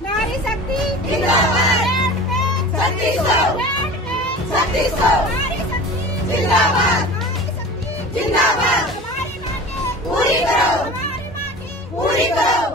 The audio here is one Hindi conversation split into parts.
नारी शक्ति जिंदाबाद। शक्ति सो शक्ति सो जिंदाबाद। जिंदाबाद। पूरी करो। पूरी करो।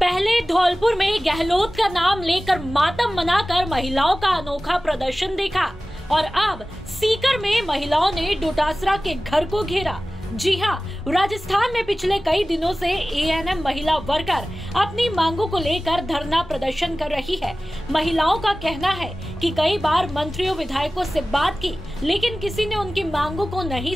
पहले धौलपुर में गहलोत का नाम लेकर मातम मनाकर महिलाओं का अनोखा प्रदर्शन देखा और अब सीकर में महिलाओं ने डोटासरा के घर को घेरा। जी हाँ राजस्थान में पिछले कई दिनों से एएनएम महिला वर्कर अपनी मांगों को लेकर धरना प्रदर्शन कर रही है। महिलाओं का कहना है कि कई बार मंत्रियों, विधायकों से बात की, लेकिन किसी ने उनकी मांगों को नहीं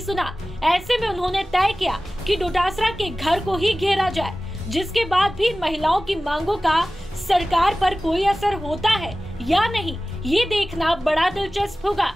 सुना। ऐसे में उन्होंने तय किया कि डोटासरा के घर को ही घेरा जाए, जिसके बाद भी महिलाओं की मांगों का सरकार पर कोई असर होता है या नहीं, ये देखना बड़ा दिलचस्प होगा।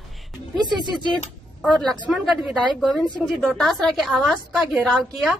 और लक्ष्मणगढ़ विधायक गोविंद सिंह जी डोटासरा के आवास का घेराव किया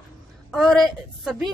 और सभी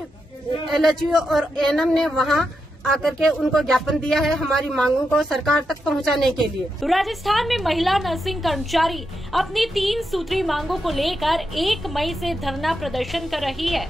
एलएचयू और एएनएम ने वहाँ आकर के उनको ज्ञापन दिया है हमारी मांगों को सरकार तक पहुँचाने के लिए। राजस्थान में महिला नर्सिंग कर्मचारी अपनी तीन सूत्री मांगों को लेकर एक मई से धरना प्रदर्शन कर रही है।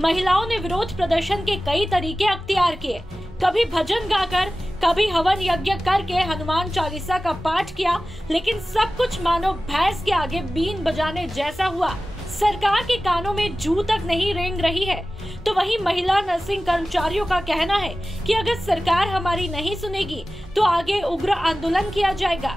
महिलाओं ने विरोध प्रदर्शन के कई तरीके अख्तियार किए। कभी भजन गाकर कभी हवन यज्ञ करके हनुमान चालीसा का पाठ किया लेकिन सब कुछ मानो भैंस के आगे बीन बजाने जैसा हुआ। सरकार के कानों में जू तक नहीं रेंग रही है। तो वहीं महिला नर्सिंग कर्मचारियों का कहना है कि अगर सरकार हमारी नहीं सुनेगी तो आगे उग्र आंदोलन किया जाएगा।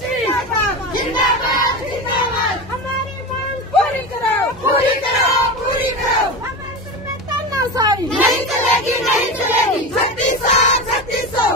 जिंदाबाद जिंदाबाद। हमारी मांग पूरी करो पूरी करो पूरी करो हमारे सर में तानाशाही नहीं चलेगी नहीं चलेगी छत्तीस सौ छत्तीस सौ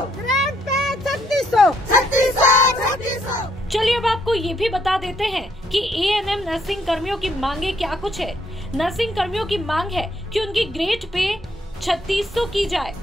छत्तीस सौ छत्तीस सौ छत्तीस सौ चलिए अब आपको ये भी बता देते हैं कि एएनएम नर्सिंग कर्मियों की मांगे क्या कुछ है। नर्सिंग कर्मियों की मांग है कि उनकी ग्रेड पे 3600 की जाए।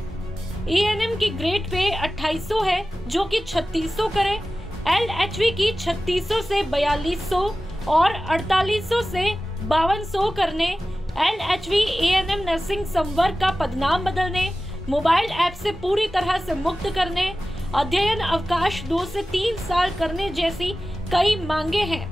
एएनएम की ग्रेड पे 2800 है, जो कि 3600 करे। एलएचवी की 3600 से 4200 और 4800 से 5200 करने। L H LHV ANM nursing संवर्ग का पदनाम बदलने। मोबाइल ऐप से पूरी तरह से मुक्त करने। अध्ययन अवकाश दो से तीन साल करने जैसी कई मांगे हैं।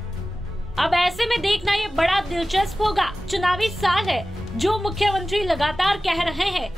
अब ऐसे में देखना ये बड़ा दिलचस्प होगा। चुनावी साल है, जो मुख्यमंत्री लगातार कह रहे हैं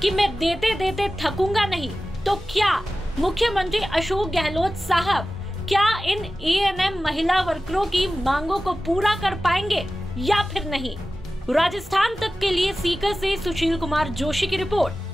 कि मैं देते देते थकूँगा नहीं। तो क्या मुख्यमंत्री अशोक गहलोत साहब क्या इन एएनएम महिला वर्करों की मांगों को पूरा कर पाएँगे या फिर नहीं? राजस्थान तक के लिए सीकर से सुशील कुमार जोशी की रिपोर्ट।